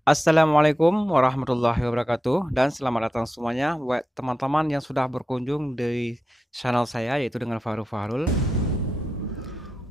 Assalamualaikum warahmatullahi wabarakatuh dan selamat datang semuanya buat teman-teman yang sudah berkunjung di channel saya yaitu dengan Fahrul Fahrul.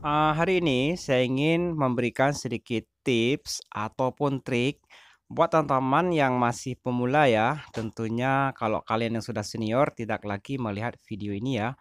Uh, hari ini saya ingin memberikan sedikit tips ataupun trik buat teman-teman yang masih pemula ya. Tentunya kalau kalian yang sudah senior tidak lagi melihat video ini ya.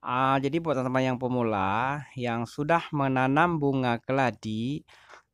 Uh, jadi buat teman-teman yang pemula yang sudah menanam bunga keladi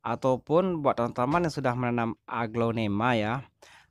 ataupun buat teman-teman yang sudah menanam aglonema ya.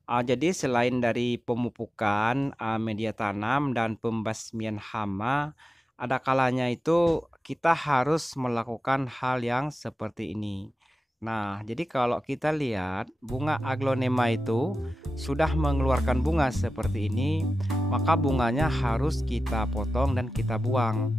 Uh, jadi selain dari pemupukan uh, media tanam dan pembasmian hama, ada kalanya itu kita harus melakukan hal yang seperti ini. Nah, jadi kalau kita lihat bunga aglonema itu sudah mengeluarkan bunga seperti ini, maka bunganya harus kita potong dan kita buang.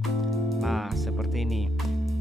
Nah, seperti ini.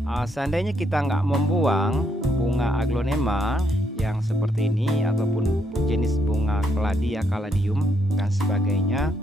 Uh, seandainya kita nggak membuang bunga aglonema yang seperti ini ataupun jenis bunga keladi ya kaladium dan sebagainya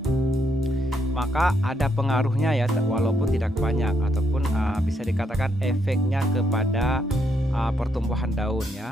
maka ada pengaruhnya ya walaupun tidak banyak ataupun uh, bisa dikatakan efeknya kepada uh, pertumbuhan daun ya.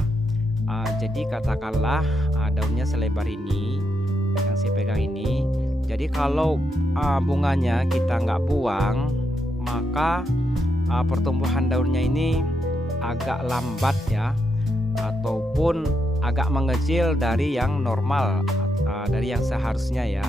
Uh, jadi katakanlah uh, daunnya selebar ini yang saya pegang ini. Jadi kalau uh, bunganya kita nggak buang maka uh, pertumbuhan daunnya ini agak lambat ya ataupun agak mengecil dari yang normal uh, dari yang seharusnya ya.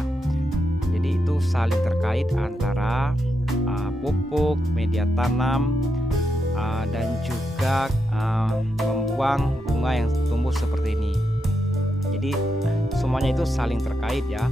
Jadi itu saling terkait antara uh, pupuk media tanam uh, dan juga uh, membuang bunga yang tumbuh seperti ini. Jadi semuanya itu saling terkait ya.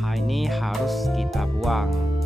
Hal ini harus kita buang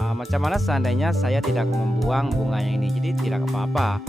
uh, macam mana seandainya saya tidak membuang bunganya ini? Jadi tidak apa-apa.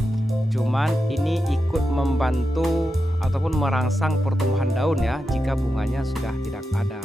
Cuman ini ikut membantu ataupun merangsang pertumbuhan daun ya jika bunganya sudah tidak ada.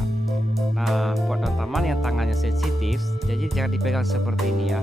Nah buat teman-teman yang tangannya sensitif jadi jangan dipegang seperti ini ya.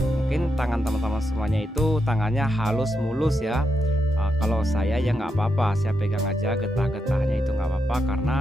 Mungkin tangan teman-teman semuanya itu tangannya halus mulus ya kalau saya ya nggak apa-apa saya pegang aja getah-getahnya itu nggak apa-apa karena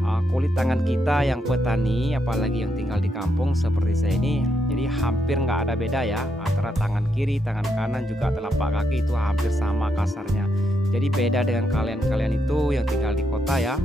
uh, kulit tangan kita yang petani apalagi yang tinggal di kampung seperti saya ini jadi hampir nggak ada beda ya antara tangan kiri tangan kanan juga telapak kaki itu hampir sama kasarnya. Jadi beda dengan kalian-kalian itu yang tinggal di kota ya.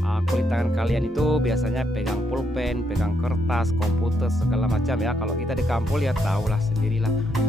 Uh, kulit tangan kalian itu biasanya pegang pulpen pegang kertas komputer segala macam ya. Kalau kita di kampung ya tahulah sendirilah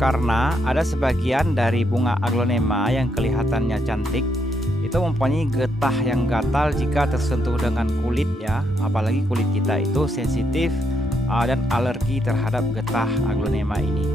karena ada sebagian dari bunga aglonema yang kelihatannya cantik itu mempunyai getah yang gatal jika tersentuh dengan kulit ya. Apalagi kulit kita itu sensitif uh, dan alergi terhadap getah aglonema ini.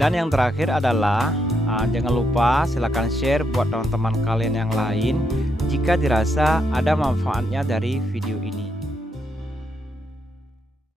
Dan yang terakhir adalah uh, jangan lupa silahkan share buat teman-teman kalian yang lain jika dirasa ada manfaatnya dari video ini